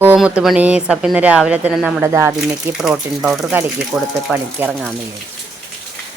ഓ മുത്തുമണി അപ്പം രാവിലെ തന്നെ നമ്മുടെ ദാദിമ്മയ്ക്ക് പ്രോട്ടീൻ പൗഡർ കലക്കി കൊടുത്ത് പണിക്കിറങ്ങാന്ന് വിചാരിച്ചു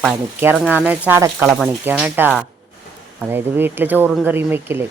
പണിക്കിറങ്ങാന്ന് വെച്ചാൽ അടുക്കള പണിക്കാണ് കേട്ടാ അതായത് വീട്ടിൽ ചോറും കറിയും വെക്കൽ.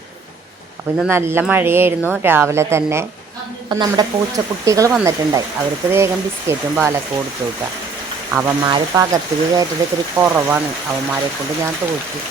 അപ്പോൾ ഇന്ന് നല്ല മഴയായിരുന്നു. രാവിലെ തന്നെ അപ്പം നമ്മുടെ പൂച്ചക്കുട്ടികൾ വന്നിട്ടുണ്ടായി. അവർക്ക് വേഗം ബിസ്ക്കറ്റും പാലൊക്കെ കൊടുത്തു വിട്ടാ. അവന്മാർ പകത്തേക്ക് കയറ്റത് ഇത്തിരി കുറവാണ്. അവന്മാരെ കൊണ്ട് ഞാൻ തോറ്റി.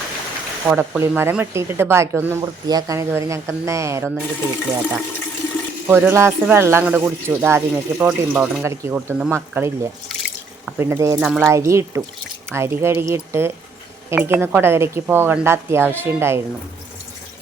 കൊടപ്പുളിമരം വെട്ടിയിട്ടിട്ട് ബാക്കിയൊന്നും വൃത്തിയാക്കാൻ ഇതുവരെ ഞങ്ങൾക്ക് നേരമൊന്നും കിട്ടിയിട്ടില്ല കേട്ടാ ഒരു ഗ്ലാസ് വെള്ളം അങ്ങോട്ട് കുടിച്ചു. ദാദിമയ്ക്ക് പ്രോട്ടീൻ പൗഡറും കലക്കി കൊടുത്തുനിന്ന് മക്കളില്ല. അപ്പം പിന്നെ ദേ നമ്മൾ അരി ഇട്ടു. അരി കഴുകിയിട്ട് എനിക്കിന്ന് കൊടകരയ്ക്ക് പോകേണ്ട അത്യാവശ്യം ഉണ്ടായിരുന്നു.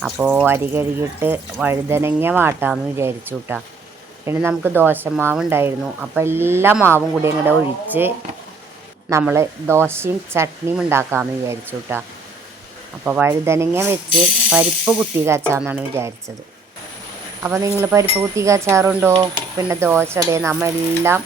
അപ്പോൾ അരി കഴുകിയിട്ട് വഴുതനങ്ങ വാട്ടാന്ന് വിചാരിച്ചു കേട്ടാ പിന്നെ നമുക്ക് ദോശമാവ് ഉണ്ടായിരുന്നു. അപ്പോൾ എല്ലാ മാവും കൂടി അങ്ങോട്ട് ഒഴിച്ച് നമ്മൾ ദോശയും ചട്നിയും ഉണ്ടാക്കാമെന്ന് വിചാരിച്ചു കേട്ടാ അപ്പോൾ വഴുതനങ്ങ വെച്ച് പരിപ്പ് കുത്തി കാച്ചാന്നാണ് വിചാരിച്ചത്. അപ്പോൾ നിങ്ങൾ പരിപ്പ് കുത്തിക്ക് അച്ചാറുണ്ടോ പിന്നെ ദോശ അതേ നമ്മളെല്ലാം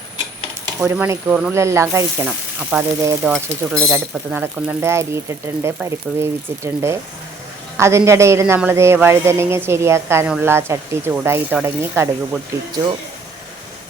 ഒരു മണിക്കൂറിനുള്ളിൽ എല്ലാം കഴിക്കണം. അപ്പോൾ അത് ഇതേ ദോശ ചുരുളൊരു അടുപ്പത്ത് നടക്കുന്നുണ്ട് അരി ഇട്ടിട്ടുണ്ട് പരിപ്പ് വേവിച്ചിട്ടുണ്ട്. അതിന്റെ ഇടയിൽ നമ്മൾ ദേ വഴുതനങ്ങ ശരിയാക്കാനുള്ള ചട്ടി ചൂടായി തുടങ്ങി കടുക് പൊട്ടിച്ചു.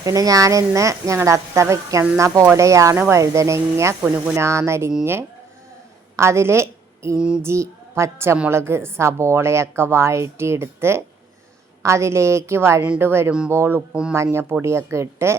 പിന്നെ ഞാനിന്ന് ഞങ്ങളുടെ അത്ത വയ്ക്കുന്ന പോലെയാണ് വഴുതനങ്ങ കുനുകുനാന്നരിഞ്ഞ് അതിൽ ഇഞ്ചി പച്ചമുളക് സബോളയൊക്കെ വഴറ്റിയെടുത്ത് അതിലേക്ക് വഴണ്ട് വരുമ്പോൾ ഉപ്പും മഞ്ഞപ്പൊടിയൊക്കെ ഇട്ട്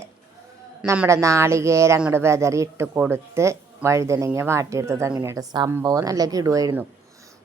നമ്മുടെ നാളികേരം അങ്ങോട്ട് വെതറി ഇട്ട് കൊടുത്ത് വഴുതനങ്ങ വാട്ടിയെടുത്തത് അങ്ങനെയാണ്. സംഭവം നല്ല കിടുവായിരുന്നു.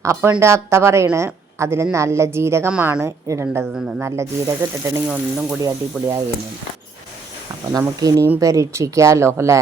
അപ്പോൾ ഉണ്ട് അത്ത പറയണ് അതിൽ നല്ല ജീരകമാണ് ഇടേണ്ടതെന്ന്. നല്ല ജീരകം ഇട്ടിട്ടുണ്ടെങ്കിൽ ഒന്നും കൂടി അടിപൊളിയായിരുന്നു അപ്പോൾ നമുക്ക് ഇനിയും പരീക്ഷിക്കാമല്ലോ അല്ലേ?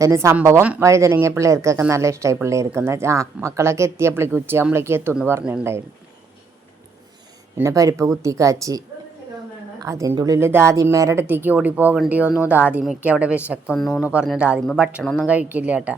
ഇതിന് സംഭവം വഴുതനങ്ങ പിള്ളേർക്കൊക്കെ നല്ല ഇഷ്ടമായി പിള്ളേർക്ക്. ആ മക്കളൊക്കെ എത്തിയപ്പോഴേക്ക് ഉച്ചയാകുമ്പോഴേക്ക് എത്തും എന്ന് പറഞ്ഞിട്ടുണ്ടായിരുന്നു. പിന്നെ പരിപ്പ് കുത്തി കാച്ചി അതിന്റെ ഉള്ളിൽ ദാദിമ്മേരുടെ അടുത്തേക്ക് ഓടി വന്നു. ദാദിമയ്ക്ക് അവിടെ വിശക്കുന്നു എന്ന് പറഞ്ഞു. ദാദിമ്മ ഭക്ഷണമൊന്നും കഴിക്കില്ല കേട്ടാ.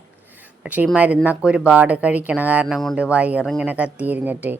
പക്ഷേ ഈ മരുന്നൊക്കെ ഒരുപാട് കഴിക്കണ കാരണം കൊണ്ട് വയറിങ്ങനെ കത്തിയിരിഞ്ഞിട്ട്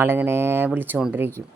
ആളിങ്ങനെ വിളിച്ചുകൊണ്ടിരിക്കും.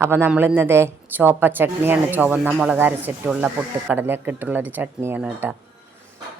അപ്പോൾ നമ്മൾ ഇന്നതേ ചോപ്പ ചട്നിയാണ്. ചുവന്ന മുളക് അരച്ചിട്ടുള്ള പൊട്ടിക്കടലൊക്കെ ഇട്ടുള്ള ഒരു ചട്നിയാണ് കേട്ടോ.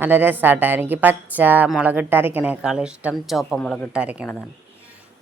നല്ല രസമാട്ടോ എനിക്ക് പച്ച മുളക് ഇട്ട് അരക്കണേക്കാൾ ഇഷ്ടം ചോപ്പ മുളക് ഇട്ട് അരക്കണതാണ്.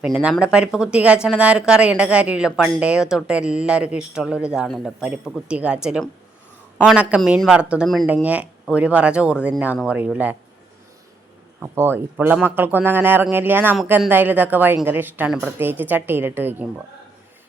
പിന്നെ നമ്മുടെ പരിപ്പ് കുത്തി കാച്ചണത് ആർക്കും അറിയേണ്ട കാര്യമില്ല. പണ്ടേ തൊട്ട് എല്ലാവർക്കും ഇഷ്ടമുള്ള ഒരു ഇതാണല്ലോ. പരിപ്പ് കുത്തി കാച്ചലും ഉണക്കമീൻ വറുത്തതും ഉണ്ടെങ്കിൽ ഒരു പറ ചോറ് തിന്നാന്ന് പറയൂലേ അപ്പോൾ ഇപ്പോഴുള്ള മക്കൾക്കൊന്നും അങ്ങനെ ഇറങ്ങില്ല നമുക്ക് എന്തായാലും ഇതൊക്കെ ഭയങ്കര ഇഷ്ടമാണ്. പ്രത്യേകിച്ച് ചട്ടിയിലിട്ട് വയ്ക്കുമ്പോൾ.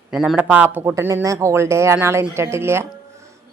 പിന്നെ നമ്മുടെ പാപ്പക്കുട്ടൻ ഇന്ന് ഹോളിഡേ ആണ് ആൾ എനിട്ടിട്ടില്ല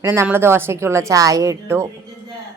പിന്നെ നമ്മൾ ദോശയ്ക്കുള്ള ചായ ഇട്ടു.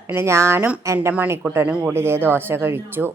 പിന്നെ ഞാനും എന്റെ മണിക്കുട്ടനും കൂടി ഇതേ ദോശ കഴിച്ചു.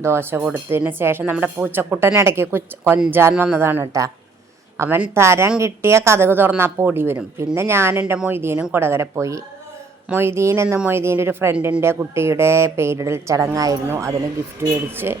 ദോശ കൊടുത്തതിന് ശേഷം നമ്മുടെ പൂച്ചക്കുട്ടൻ ഇടയ്ക്ക് കുച്ച് കൊഞ്ചാൻ വന്നതാണ് കേട്ടാ. അവൻ തരം കിട്ടിയ കഥക് തുറന്നാൽ ഓടി വരും. പിന്നെ ഞാൻ എന്റെ മൊയ്തീനും കൊടകര പോയി. മൊയ്തീൻ എന്ന് മൊയ്തീന്റെ ഒരു ഫ്രണ്ടിന്റെ കുട്ടിയുടെ പേരിടൽ ചടങ്ങായിരുന്നു. അതിന് ഗിഫ്റ്റ് മേടിച്ച്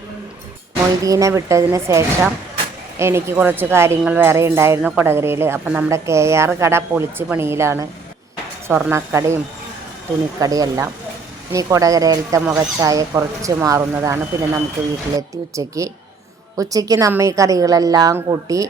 മൊയ്തീനെ വിട്ടതിന് ശേഷം എനിക്ക് കുറച്ച് കാര്യങ്ങൾ വേറെ ഉണ്ടായിരുന്നു കൊടകരയിൽ. അപ്പം നമ്മുടെ കെ ആർ കട പൊളിച്ച് പണിയിലാണ്. സ്വർണക്കടയും തുണിക്കടയും എല്ലാം. ഇനി കൊടകരയിലത്തെ മുഖച്ചായ കുറച്ച് മാറുന്നതാണ്. പിന്നെ നമുക്ക് വീട്ടിലെത്തി ഉച്ചയ്ക്ക്. ഉച്ചയ്ക്ക് നമ്മൾ ഈ കറികളെല്ലാം കൂട്ടി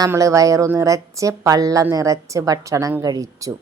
നമ്മൾ വയറു നിറച്ച് പള്ള നിറച്ച് ഭക്ഷണം കഴിച്ചു.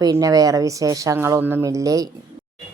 പിന്നെ വേറെ വിശേഷങ്ങളൊന്നുമില്ലേ?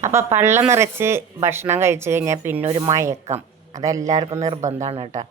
അപ്പോൾ പള്ള നിറച്ച് ഭക്ഷണം കഴിച്ചു കഴിഞ്ഞാൽ പിന്നെ ഒരു മയക്കം. അതെല്ലാവർക്കും നിർബന്ധമാണ് കേട്ടോ.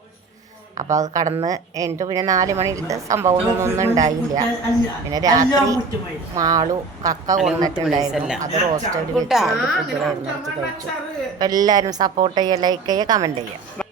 അപ്പോൾ അത് കടന്ന് എന്നിട്ട് പിന്നെ നാല് മണിയിലത്തെ സംഭവമൊന്നും ഒന്നും ഉണ്ടായില്ല. പിന്നെ രാത്രി മാളു കക്ക കൊന്നിട്ടുണ്ടായിരുന്നു. അത് റോസ്റ്റ് ഫുഡ് കഴിച്ചു. എല്ലാവരും സപ്പോർട്ട് ചെയ്യുക ലൈക്ക് ചെയ്യുക കമന്റ് ചെയ്യുക